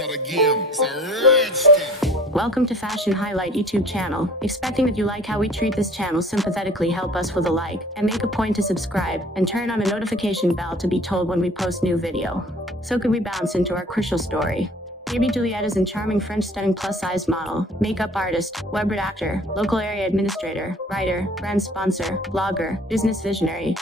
out again. It's a redskin. Welcome to Fashion Highlight YouTube channel. Expecting that you like how we treat this channel sympathetically help us with a like, and make a point to subscribe, and turn on the notification bell to be told when we post new video. So could we bounce into our crucial story? Gaby Juliet is a charming French stunning plus-size model, makeup artist, web redactor, local area administrator, writer, brand sponsor, blogger, business visionary,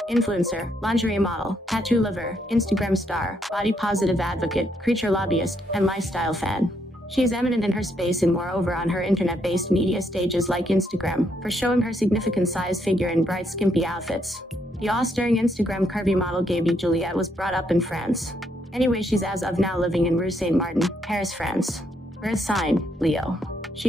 influencer, lingerie model, tattoo lover, Instagram star, body positive advocate, creature lobbyist, and lifestyle fan. She is eminent in her space and moreover on her internet-based media stages like Instagram, for showing her significant size figure in bright skimpy outfits. The awe-stirring Instagram curvy model Gaby Juliet was brought up in France. Anyway, she's as of now living in Rue Saint Martin, Paris, France. Birth sign, Leo. She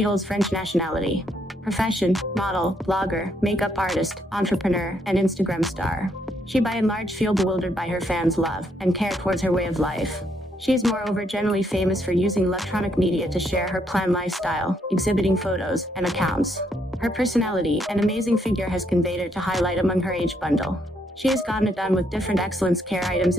holds French nationality. Profession, model, blogger, makeup artist, entrepreneur, and Instagram star. She by and large feel bewildered by her fans' love and care towards her way of life. She is moreover generally famous for using electronic media to share her planned lifestyle, exhibiting photos and accounts. Her personality and amazing figure has conveyed her to highlight among her age bundle. She has gotten it done with different excellence care items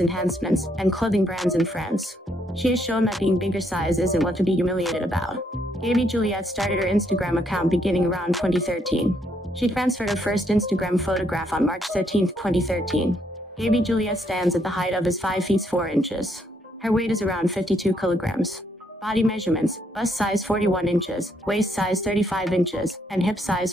enhancements and clothing brands in France. She has shown that being bigger size isn't what to be humiliated about. Gaby Juliet started her Instagram account beginning around 2013. She transferred her first Instagram photograph on March 13, 2013. Gaby Juliet stands at the height of is 5 feet 4 inches. Her weight is around 52 kilograms. Body measurements, bust size 41 inches, waist size 35 inches, and hip size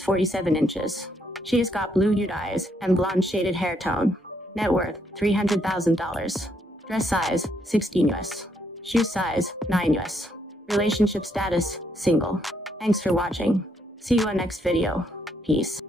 47 inches. She has got blue-hued eyes and blonde shaded hair tone. Net worth, $300,000. Dress size, 16 US. Shoe size, 9 US. Relationship status, single. Thanks for watching. See you on next video. Peace.